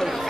Oh, you.